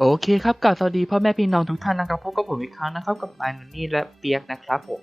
โอเคครับกลับสวัสดีพ่อแม่พี่น้องทุกท่านนะครับพบกับผมอีกครั้งนะครับกับไมนนี่และเปียกนะครับผม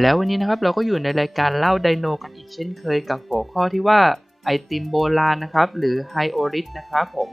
แล้ววันนี้นะครับเราก็อยู่ในรายการเล่าไดโนกันอีกเช่นเคยกับหัวข้อที่ว่าไอติมโบราณนะครับ หรือไฮโอริสนะครับผม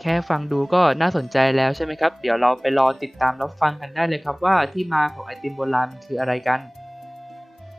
แค่ฟังดูก็น่าสนใจแล้วใช่ไหมครับ เดี๋ยวเราไปรอติดตามรับฟังกันได้เลยครับว่าที่มาของไอติมโบราณมันคืออะไรกัน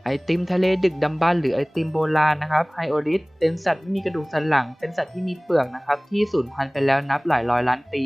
ไอติมทะเลดึกดำบรรพ์หรือไอติมโบราณนะครับไฮโอริสเป็นสัตว์ไม่มีกระดูกสันหลัง เป็นสัตว์ที่มีเปลือกนะครับที่สูญพันธุ์ไปแล้วนับหลายร้อยล้านปี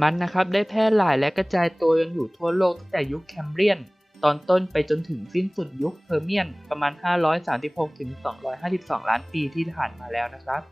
มันนะครับได้แพร่หลายและกระจายตัวจนอยู่ทั่วโลกตั้งแต่ยุคแคมเบรียน ตอนต้นไปจนถึงสิ้นสุดยุคเพอร์เมียน ประมาณ 536ถึง252 ล้านปีที่ผ่านมาแล้วนะครับ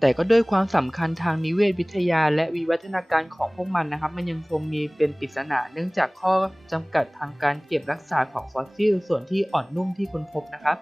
แต่ก็ด้วยความสำคัญทางนิเวศวิทยา และวิวัฒนาการของพวกมันนะครับ มันยังคงมีเป็นปริศนาเนื่องจากข้อจำกัดทางการเก็บรักษาของฟอสซิล ส่วนที่อ่อนนุ่มที่ค้นพบนะครับ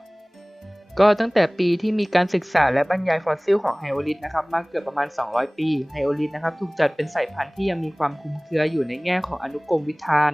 ก็ตั้งแต่ปีที่มีการศึกษาและบรรยายฟอสซิลของไฮโอลิสนะครับมาเกือบประมาณ 200 ปีไฮโอลิสนะครับถูกจัดเป็นสายพันธุ์ที่ยังมีความคลุมเครืออยู่ในแง่ของอนุกรมวิธาน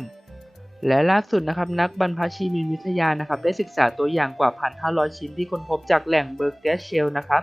และล่าสุดนะครับนักบรรพชีวินวิทยานะครับได้ศึกษาตัวอย่างกว่า 1,500 ชิ้นที่ค้นพบจากแหล่งเบอร์แกสเชลนะครับ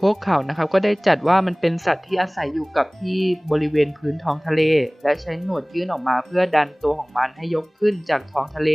พวกเขานะครับก็ได้จัดว่ามันเป็นสัตว์ที่อาศัยอยู่กับที่บริเวณพื้นท้องทะเล และใช้หนวดยื่นออกมาเพื่อดันตัวของมันให้ยกขึ้นจากท้องทะเล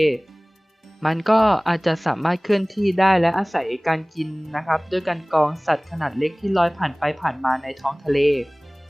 มันก็อาจจะสามารถเคลื่อนที่ได้และอาศัยการกินนะครับ ด้วยการกองสัตว์ขนาดเล็กที่ลอยผ่านไปผ่านมาในท้องทะเล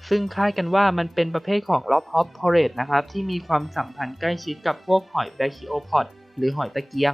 ซึ่งคาดกันว่ามันเป็นประเภทของล็อบฮอปพอเรตนะครับที่มีความสัมพันธ์ใกล้ชิดกับพวกหอยแบคิโอพอดหรือหอยตะเกียง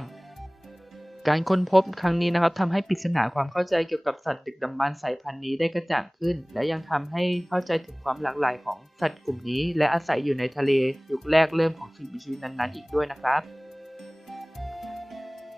การค้นพบครั้งนี้นะครับทำให้ปริศนาความเข้าใจเกี่ยวกับสัตว์ดึกดำบรรพ์สายพันธุ์นี้ได้กระจ่างขึ้น และยังทำให้เข้าใจถึงความหลากหลายของสัตว์กลุ่มนี้ และอาศัยอยู่ในทะเลยุคแรกเริ่มของสิ่งมีชีวิตนั้นๆ อีกด้วยนะครับ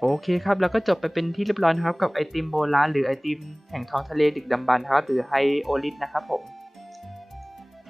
โอเคครับแล้วก็จบไปเป็นที่เรียบร้อยนะครับกับไอติมโบราณหรือไอติมแห่งท้องทะเลดึกดำบรรพ์ครับหรือไฮโอลิสนะครับผม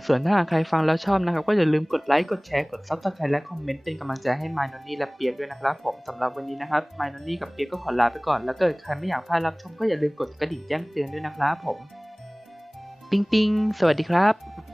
ส่วนถ้าหากใครฟังแล้วชอบนะครับ ก็อย่าลืมกดไลค์ กดแชร์ กดซับสไครต์และคอมเมนต์เป็นกำลังใจให้มายนนี่และเปียกด้วยนะครับผมสำหรับวันนี้นะครับมายนนี่กับเปียกก็ขอลาไปก่อน แล้วก็ใครไม่อยากพลาดรับชมก็อย่าลืมกดกระดิ่งแจ้งเตือนด้วยนะครับผม ปิ๊งปิ๊งสวัสดีครับ